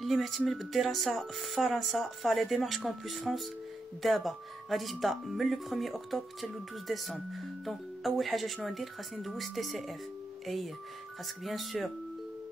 اللي مهتمين بالدراسة في فرنسا فلا ديمارش كومبوس فرونس دابا غادي تبدأ من لو 1 اكتوبر حتى لو 12 ديسمبر دونك أول حاجة شنو ندير خاصني ندوز تي سي اف أي خاصك بيان سور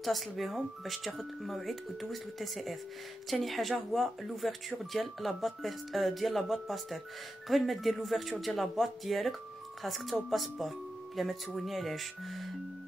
تتصل بهم باش تاخذ موعد ودوز لو تي سي اف ثاني حاجة هو لوفرتور ديال لاباط ديال لاباط باستير قبل ما دير لوفرتور ديال لاباط ديالك خاصك تصاوب باسبور بلا ما تسولني علاش.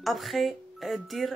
ابخي dire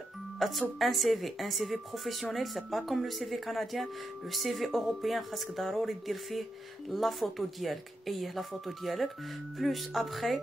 un CV un CV professionnel c'est pas comme le CV canadien le CV européen خاصك ضروري دير فيه la photo ديالك ايه la photo ديالك plus après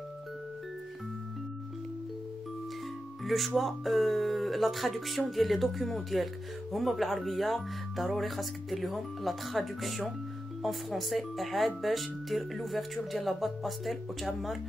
le choix euh, la traduction ديال les documents ديالك هما بالعربيه ضروري خاصك دير لهم la traduction en français عاد باش دير l'ouverture ديال لا باط باستيل وتعمر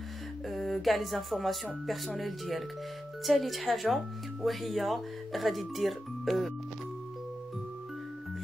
كاع لي زانفورماسيون بيرسونيل ديالك ثالث حاجه وهي غادي دير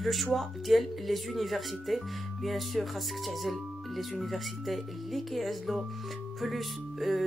لو شوا ديال لي زونيفرسيتي بيان سور خاصك تعزل لي زونيفرسيتي اللي كيعزلوا بلوس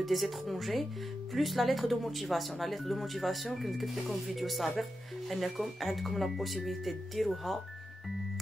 دي زيترونجي بلوس لا ليتر دو موتيفاسيون لا ليتر دو موتيفاسيون كنت قلت لكم في فيديو سابق انكم عندكم لا بوسيبيليتي ديروها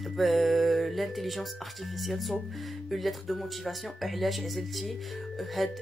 بلانتيليجونس ارتيفيسيال صوب اون ليتر دو موتيفاسيون علاش عزلتي هاد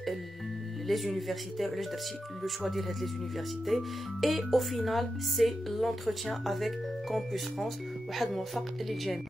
les universités علاش درتي لو شوا ديال هاد les universités et au final c'est l'entretien avec Campus France وحد موفق للجميع